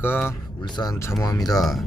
안녕하십니까 울산 자모합니다.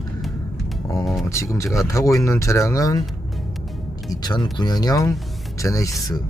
어, 지금 제가 타고 있는 차량은 2009년형 제네시스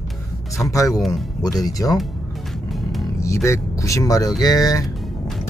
380 모델이죠. 음, 290마력의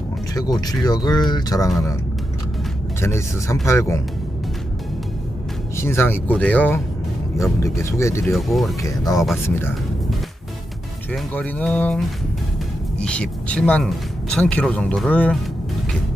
어, 최고 출력을 자랑하는 제네시스 380 신상 입고되어 여러분들께 소개해 드리려고 이렇게 나와 봤습니다. 주행거리는 27만 1000km 정도를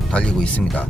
달리고 있습니다.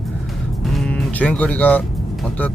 음, 주행거리가 언뜻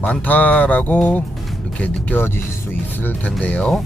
많다라고 이렇게 느껴지실 수 있을 텐데요.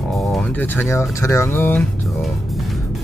어, 현재 차량, 차량은 저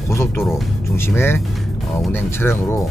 고속도로 중심의 어, 운행 차량으로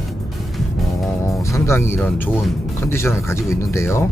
어, 상당히 이런 좋은 컨디션을 가지고 있는데요.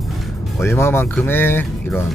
얼마만큼의 이런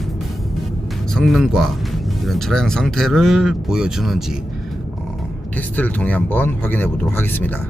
성능과 이런 차량 상태를 보여주는지 어, 테스트를 통해 한번 확인해 보도록 하겠습니다.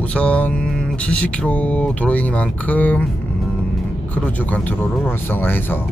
우선 70km 도로이니만큼 음, 크루즈 컨트롤을 활성화해서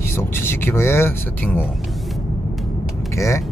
시속 70km의 세팅 후 이렇게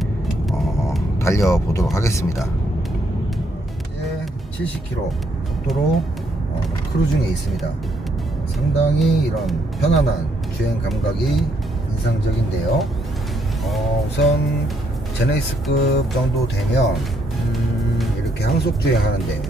어, 달려 보도록 하겠습니다. 이제 70km 속도로 어, 크루즈 중에 있습니다. 상당히 이런 편안한 주행 감각이 인상적인데요. 어, 우선 제네시스급 정도 되면 음, 이렇게 항속 주행 하는데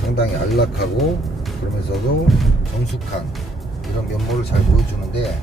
상당히 안락하고 그러면서도 정숙한 이런 면모를 잘 보여주는데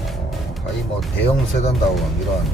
어, 거의 뭐 대형 세단다운 이런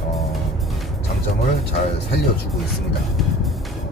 어, 장점을 잘 살려주고 있습니다.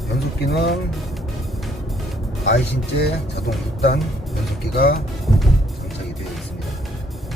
변속기는 아이신제 자동 6단 변속기가 장착이 되어 있습니다.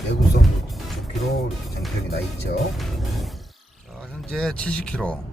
내구성 좋기로 이렇게 장평이 나 있죠. 자, 현재 70km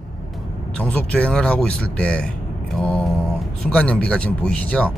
정속 주행을 하고 있을 때 어, 순간 연비가 지금 보이시죠?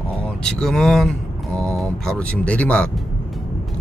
어, 지금은 어, 바로 지금 내리막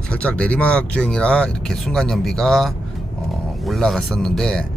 살짝 내리막 주행이라 이렇게 순간 연비가 어, 올라갔었는데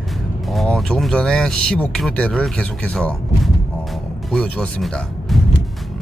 어, 조금 전에 15km대를 계속해서 어, 보여주었습니다.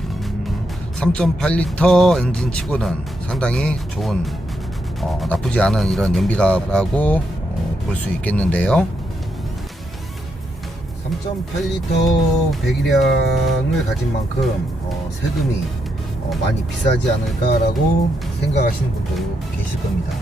음, 3.8L 엔진 치고는 상당히 좋은 어, 나쁘지 않은 이런 연비다라고 어, 볼수 있겠는데요. 3.8L 배기량을 가진 만큼 어, 세금이 어, 많이 비싸지 않을까라고 생각하시는 분도 계실 겁니다.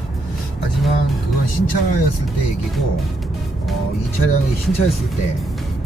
하지만 그건 신차였을 때 얘기고 어, 이 차량이 신차였을 때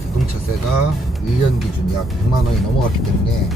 자동차세가 1년 기준 약 100만 원이 넘어갔기 때문에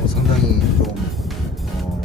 어, 상당히 좀 어,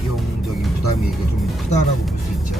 비용적인 부담이 이게 좀 크다라고 볼 수 있죠.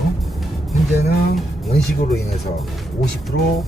현재는 연식으로 인해서 50%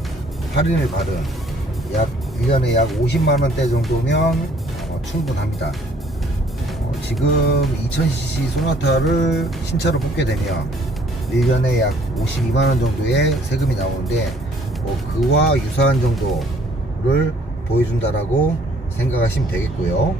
할인을 받은 약 1년에 약 50만 원대 정도면 어, 충분합니다. 어, 지금 2000cc 소나타를 신차로 뽑게 되면 1년에 약 52만 원 정도의 세금이 나오는데 뭐 그와 유사한 정도를 보여준다라고 생각하시면 되겠고요.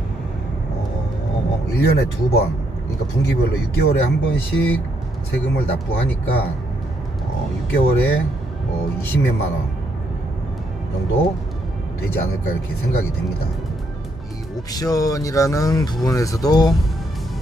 어, 1년에 두 번, 그러니까 분기별로 6개월에 한 번씩 세금을 납부하니까 어, 6개월에 뭐 20몇만 원 정도 되지 않을까 이렇게 생각이 됩니다. 이 옵션이라는 부분에서도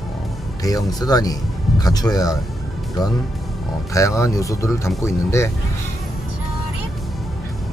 어, 대형 세단이 갖춰야 할 이런 어, 다양한 요소들을 담고 있는데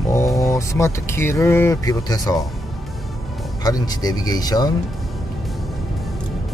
뭐 스마트 키를 비롯해서 어, 8인치 내비게이션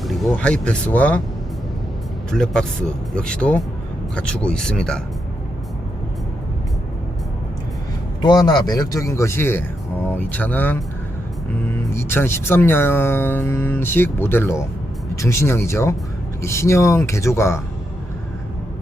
그리고 하이패스와 블랙박스 역시도 갖추고 있습니다. 또 하나 매력적인 것이 어, 이 차는 음, 2013년식 모델로 중신형이죠. 신형 개조가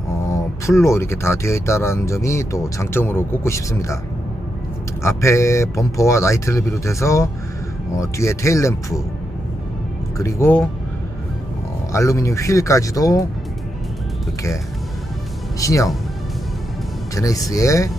어, 풀로 이렇게 다 되어 있다는 점이 또 장점으로 꼽고 싶습니다. 앞에 범퍼와 라이트를 비롯해서 어, 뒤에 테일 램프 그리고 어, 알루미늄 휠까지도 이렇게 신형 제네시스의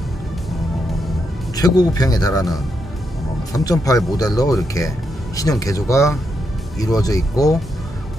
어, 최고급형에 달하는 어, 3.8 모델로 이렇게 신형 개조가 이루어져 있고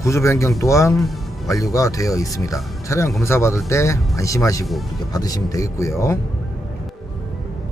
구조 변경 또한 완료가 되어 있습니다. 차량 검사 받을 때 안심하시고 이렇게 받으시면 되겠고요.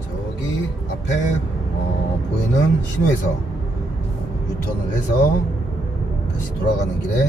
저기 앞에 어, 보이는 신호에서 어, 유턴을 해서 다시 돌아가는 길에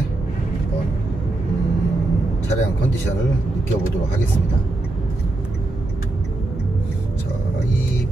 한번 음, 차량 컨디션을 느껴보도록 하겠습니다.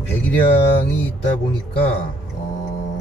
배기량이 있다 보니까 어,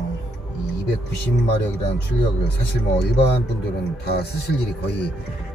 이 290마력이라는 출력을 사실 뭐 일반 분들은 다 쓰실 일이 거의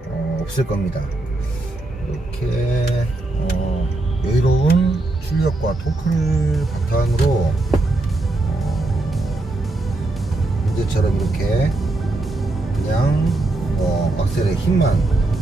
어, 없을 겁니다. 이렇게 어, 여유로운 출력과 토크를 바탕으로 어, 현재처럼 이렇게 그냥 어, 악셀에 힘만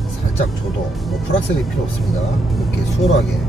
살짝 줘도 뭐 풀악셀이 필요 없습니다. 이렇게 수월하게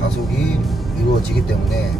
가속이 이루어지기 때문에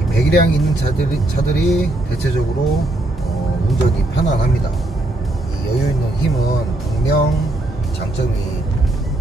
이 배기량이 있는 차들이, 차들이 대체적으로 어, 운전이 편안합니다. 이 여유 있는 힘은 분명 장점이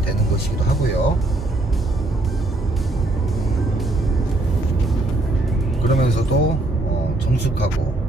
되는 것이기도 하고요. 그러면서도 어, 정숙하고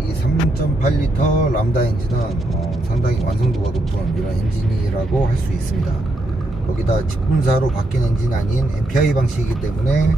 이 3.8리터 람다 엔진은 어, 상당히 완성도가 높은 이런 엔진이라고 할 수 있습니다. 거기다 직분사로 바뀐 엔진 아닌 MPI 방식이기 때문에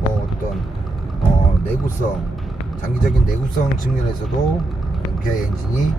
뭐 어떤 어, 내구성, 장기적인 내구성 측면에서도 MPI 엔진이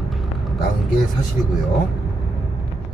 나은 게 사실이고요.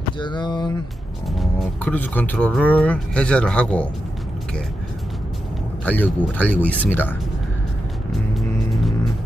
이제는 어, 크루즈 컨트롤을 해제를 하고 이렇게 어, 달리고 달리고 있습니다. 음,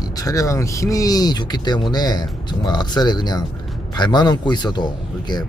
이 차량 힘이 좋기 때문에 정말 악셀에 그냥 발만 얹고 있어도 이렇게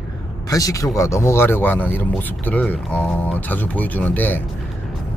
80km가 넘어가려고 하는 이런 모습들을 어, 자주 보여주는데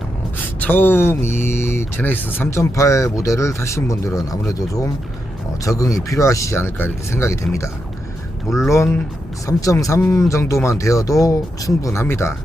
어, 처음 이 제네시스 3.8 모델을 타신 분들은 아무래도 좀 어, 적응이 필요하시지 않을까 이렇게 생각이 됩니다. 물론 3.3 정도만 되어도 충분합니다.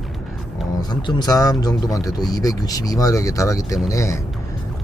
어, 3.3 정도만 돼도 262마력에 달하기 때문에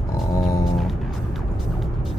어,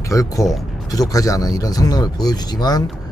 결코 부족하지 않은 이런 성능을 보여주지만 음,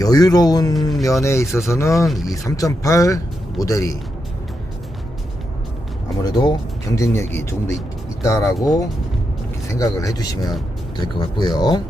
여유로운 면에 있어서는 이 3.8 모델이 아무래도 경쟁력이 조금 더 있, 있다라고 생각을 해주시면 될 것 같고요.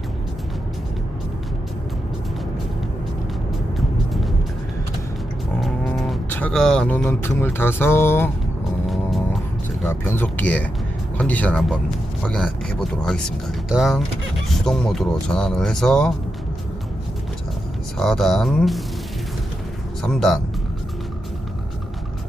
어, 차가 안 오는 틈을 타서 어, 제가 변속기에 컨디션을 한번 확인해 보도록 하겠습니다. 일단 수동 모드로 전환을 해서 자, 4단, 3단,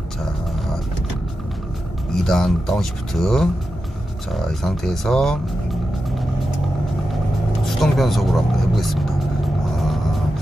자, 2단 다운시프트. 자, 이 상태에서 수동 변속으로 한번 해보겠습니다. 아,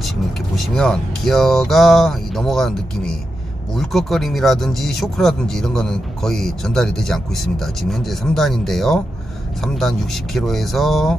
지금 이렇게 보시면 기어가 이 넘어가는 느낌이 뭐 울컥거림이라든지 쇼크라든지 이런 거는 거의 전달이 되지 않고 있습니다. 지금 현재 3단인데요. 3단 60km에서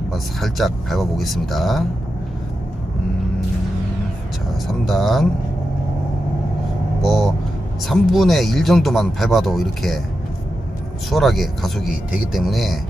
한번 살짝 밟아 보겠습니다. 음, 자, 3단. 뭐 3분의 1 정도만 밟아도 이렇게 수월하게 가속이 되기 때문에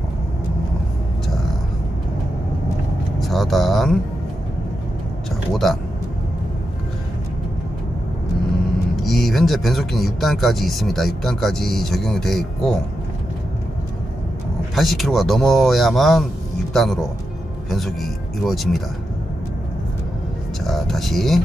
어, 자 4단. 자 5단. 음, 이 현재 변속기는 6단까지 있습니다. 6단까지 적용이 되어 있고 80km가 넘어야만 6단으로 변속이 이루어집니다. 자 다시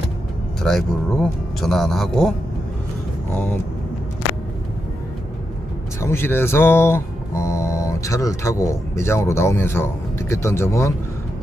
드라이브로 전환하고 어, 사무실에서 어, 차를 타고 매장으로 나오면서 느꼈던 점은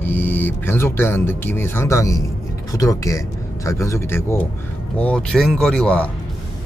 이 변속되는 느낌이 상당히 부드럽게 잘 변속이 되고 뭐 주행거리와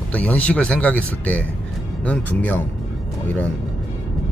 어떤 연식을 생각했을 때는 분명 어, 이런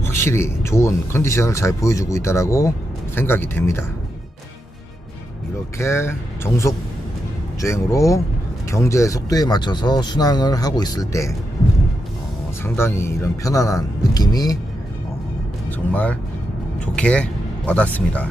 확실히 좋은 컨디션을 잘 보여주고 있다라고 생각이 됩니다. 이렇게 정속 주행으로 경제 속도에 맞춰서 순항을 하고 있을 때 어, 상당히 이런 편안한 느낌이 어, 정말 좋게 와닿습니다.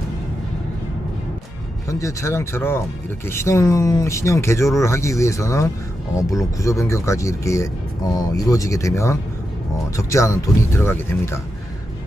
현재 차량처럼 이렇게 신형, 신형 개조를 하기 위해서는 어, 물론 구조 변경까지 이렇게 어, 이루어지게 되면 어, 적지 않은 돈이 들어가게 됩니다.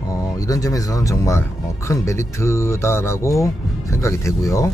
어, 이런 점에서는 정말 어, 큰 메리트다라고 생각이 되고요.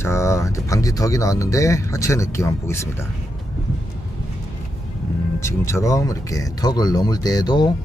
자, 이제 방지턱이 나왔는데 하체 느낌 한번 보겠습니다. 음, 지금처럼 이렇게 턱을 넘을 때에도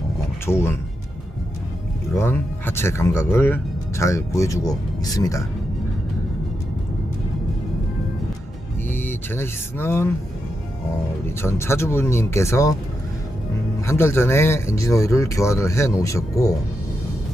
어, 좋은 이런 하체 감각을 잘 보여주고 있습니다. 이 제네시스는 어, 우리 전 차주분님께서 음, 한달 전에 엔진 오일을 교환을 해 놓으셨고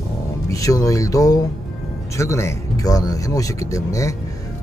어, 미션 오일도 최근에 교환을 해 놓으셨기 때문에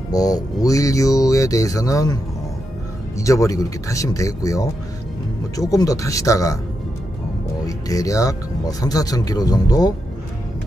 뭐 오일류에 대해서는 어, 잊어버리고 이렇게 타시면 되겠고요 음, 뭐 조금 더 타시다가 어, 뭐 대략 뭐 3, 4천 킬로 정도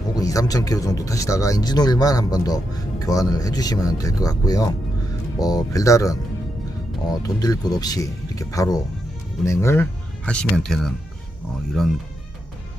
혹은 2, 3천 킬로 정도 타시다가 엔진 오일만 한 번 더 교환을 해주시면 될 것 같고요. 뭐 별다른 어, 돈 들일 것 없이 이렇게 바로 운행을 하시면 되는 어, 이런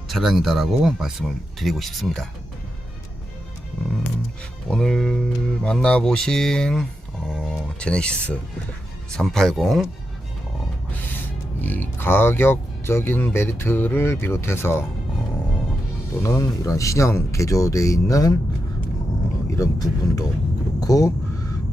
차량이다라고 말씀을 드리고 싶습니다. 음, 오늘 만나보신 어, 제네시스 380 어, 이 가격적인 메리트를 비롯해서 어, 또는 이런 신형 개조되어 있는 어, 이런 부분도 그렇고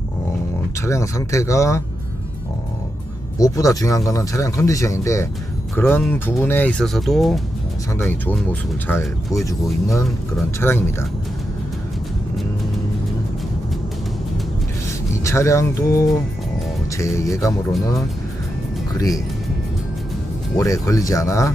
어, 차량 상태가 어, 무엇보다 중요한 거는 차량 컨디션인데 그런 부분에 있어서도 어, 상당히 좋은 모습을 잘 보여주고 있는 그런 차량입니다. 차량도 어, 제 예감으로는 그리 오래 걸리지 않아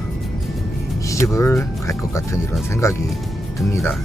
시집을 갈 것 같은 이런 생각이 듭니다.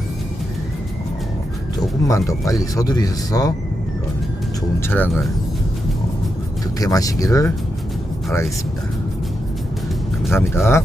어, 조금만 더 빨리 서두르셔서 이런 좋은 차량을 어, 득템하시기를 바라겠습니다. 감사합니다.